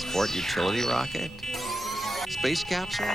Sport utility rocket? Space capsule?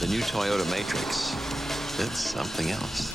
The new Toyota Matrix. It's something else.